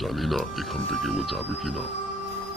জানি না এখান থেকে ও যাবে কিনা।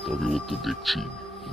তবে ও তো দেখছি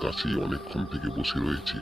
গাছে অনেকক্ষণ থেকে বসে রয়েছে।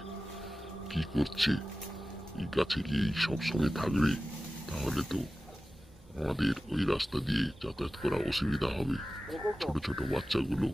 কি করছে? এই গাছে গিয়ে সবসময় থাকবে। তাহলে তো আমাদের ওই রাস্তা দিয়ে যাতায়াত করা অসুবিধা হবে। ছোট ছোট বাচ্চাগুলো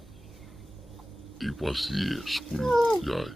এই পাশ দিয়ে স্কুল যায়।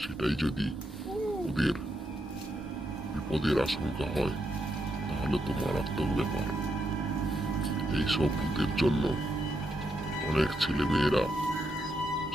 সেটাই যদি ওদের বিপদের আশঙ্কা হয়, তাহলে তো মারাত্মক ব্যাপার। এইসব ভূতের জন্য অনেক ছেলে মেয়েরা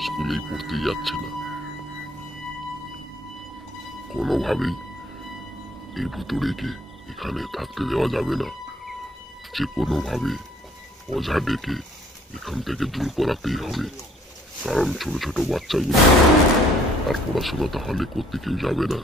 স্কুলেই পড়তে যাচ্ছে না। কোনোভাবেই এই ভুতুড়িকে এখানে থাকতে দেওয়া যাবে না। যে কোনোভাবে অঝা ডেকে এখান থেকে দূর করাতেই হবে। কারণ ছোট ছোট বাচ্চাগুলো আর পড়াশোনা তাহলে করতে কেউ যাবে না।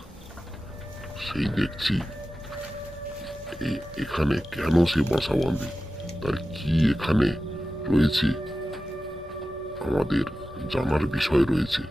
সেই দেখছি এখানে কেন সে বাসা বাঁধে? তার কি এখানে রয়েছে? আমাদের জানার বিষয় রয়েছে।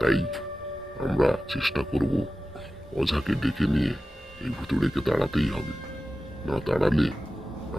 তাই আমরা চেষ্টা করব অজাকে ডেকে নিয়ে এই ভুতুড়েকে দাঁড়াতেই হবে। না দাঁড়ালে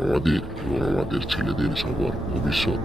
আমাদের এবং আমাদের ছেলেদের সবার ভবিষ্যৎ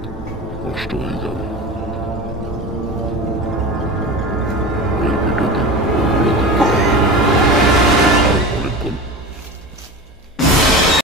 নষ্ট হয়ে যাবে।